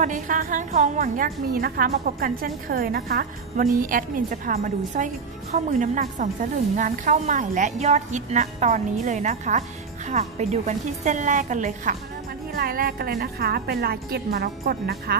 วัสดีค่ะห้างทองหวังยากมีนะคะ มาพบกันเช่นเคยนะคะ วันนี้แอดมินจะพามาดูสร้อยข้อมือน้ำหนักสองสลึงงานเข้าใหม่และยอดฮิตณตอนนี้เลยนะคะ ค่ะ ไปดูกันที่เส้นแรกกันเลยค่ะเริ่มกันที่ลายแรกกันเลยนะคะ เป็นลายเกตมรกตนะคะ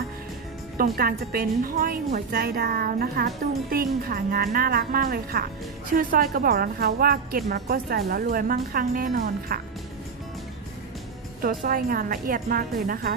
ตรงกลางจะเป็นห้อยหัวใจดาวนะคะ ตุ้งติ้งค่ะงานน่ารักมากเลยค่ะ ชื่อสร้อยก็บอกแล้วนะคะว่าเกตมรกตใส่แล้วรวยมั่งคั่งแน่นอนค่ะ ตัวสร้อยงานละเอียดมากเลยนะคะ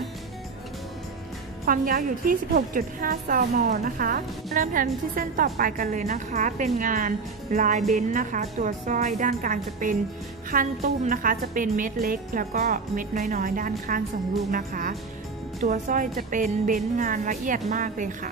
ความยาวอยู่ที่ 16.5 ซมนะคะ เริ่มกันที่เส้นต่อไปกันเลยนะคะ เป็นงานลายเบนซ์นะคะ ตัวสร้อยด้านกลางจะเป็นคั่นตุ้มนะคะ จะเป็นเม็ดเล็ก แล้วก็เม็ดน้อยๆ ด้านข้างสองลูกนะคะ ตัวสร้อยจะเป็นเบนซ์งานละเอียดมากเลยค่ะ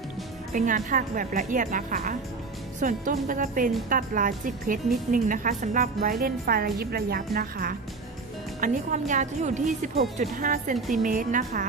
เป็นงานถักแบบละเอียดนะคะ ส่วนตุ้มก็จะเป็นตัดลายจิกเพชรนิดนึงนะคะสำหรับไว้เล่นไฟระยิบระยับนะคะ อันนี้ความยาวจะอยู่ที่ 16.5 เซนติเมตรนะคะ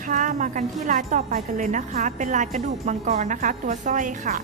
ค่ะมากันที่ลายต่อไปกันเลยนะคะ เป็นลายกระดูกมังกรนะคะ ตัวสร้อยค่ะ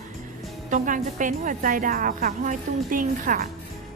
ตรงกลางจะเป็นหัวใจดาวค่ะ ห้อยตุ้งติ้งค่ะ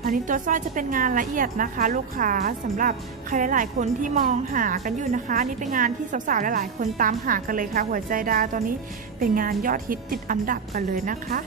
อันนี้ตัวสร้อยจะเป็นงานละเอียดนะคะ ลูกค้าสำหรับใครหลาย ๆ คนที่มองหากันอยู่นะคะนี่เป็นงานที่สาวๆหลาย ๆ คนตามหากันเลยค่ะ หัวใจดาวตัวนี้เป็นงานยอดฮิตติดอันดับกันเลยนะคะ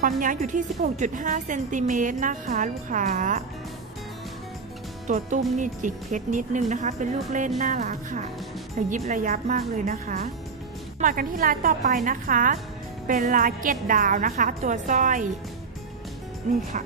ความยาวอยู่ที่ 16.5 เซนติเมตรนะคะ ลูกค้า ตัวตุ้มนี่จิกเพชรนิดนึงนะคะ เป็นลูกเล่นน่ารักค่ะระยิบระยับมากเลยนะคะ มากันที่ลายต่อไปนะคะ เป็นลายเกตดาวนะคะ ตัวสร้อยนี่ค่ะ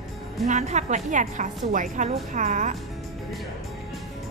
งานถักละเอียดค่ะสวยค่ะลูกค้า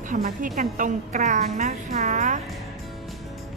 ทำมาที่กันตรงกลางนะคะ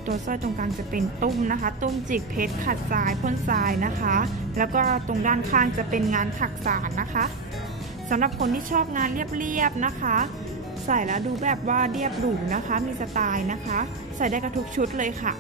ตัวสร้อยตรงกลางจะเป็นตุ้มนะคะ ตุ้มจิกเพชรขัดทรายพ่นทรายนะคะ แล้วก็ตรงด้านข้างจะเป็นงานถักสารนะคะ สำหรับคนที่ชอบงานเรียบๆนะคะ ใส่แล้วดูแบบว่าเรียบหรูนะคะ มีสไตล์นะคะ ใส่ได้กับทุกชุดเลยค่ะ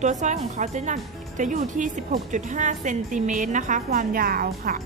ตัวสร้อยของเขาจะหนักจะอยู่ที่ 16.5 เซนติเมตรนะคะ ความยาวค่ะ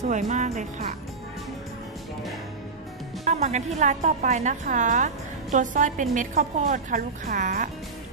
สวยมากเลยค่ะมากันที่ลายต่อไปนะคะ ตัวสร้อยเป็นเม็ดข้าวโพดค่ะลูกค้า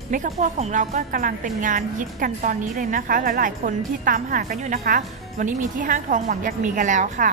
เม็ดข้าวโพดของเราก็กำลังเป็นงานฮิตกันตอนนี้เลยนะคะ หลายๆ คนที่ตามหากันอยู่นะคะ วันนี้มีที่ห้างทองหวังอยากมีกันแล้วค่ะ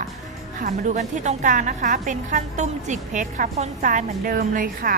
ค่ะมาดูกันที่ตรงกลางนะคะ เป็นขั้นตุ้มจิกเพชรค่ะพ่นทรายเหมือนเดิมเลยค่ะ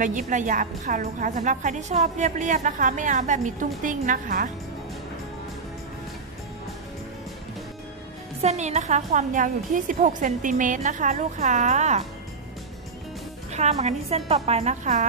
ระยิบระยับค่ะลูกค้าสำหรับใครที่ชอบเรียบๆนะคะ ไม่เอาแบบมีตุ้งติ้งนะคะ เส้นนี้นะคะความยาวอยู่ที่ 16 เซนติเมตรนะคะ ลูกค้า ค่ะมากันที่เส้นต่อไปนะคะ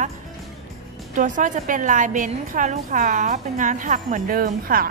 ตัวสร้อยจะเป็นลายเบนซ์ค่ะลูกค้า เป็นงานถักเหมือนเดิมค่ะ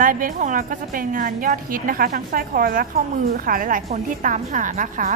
ลายเบนซ์ของเราก็จะเป็นงานยอดฮิตนะคะ ทั้งสร้อยคอและข้อมือค่ะหลายๆ คนที่ตามหานะคะ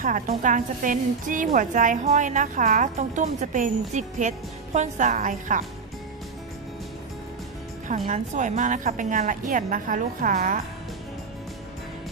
ค่ะตรงกลางจะเป็นจี้หัวใจห้อยนะคะ ตรงตุ้มจะเป็นจิกเพชรพ่นทรายค่ะค่ะงานสวยมากนะคะ เป็นงานละเอียดนะคะ ลูกค้า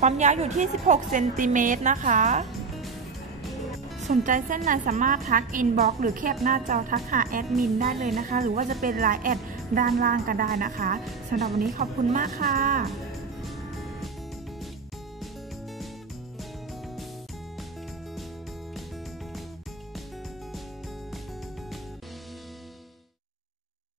ความยาวอยู่ที่ 16 เซนติเมตรนะคะ สนใจเส้นไหนสามารถทัก inbox หรือแคปหน้าจอทักหาแอดมินได้เลยนะคะ หรือว่าจะเป็นไลน์แอดด้านล่างก็ได้นะคะสำหรับวันนี้ขอบคุณมากค่ะ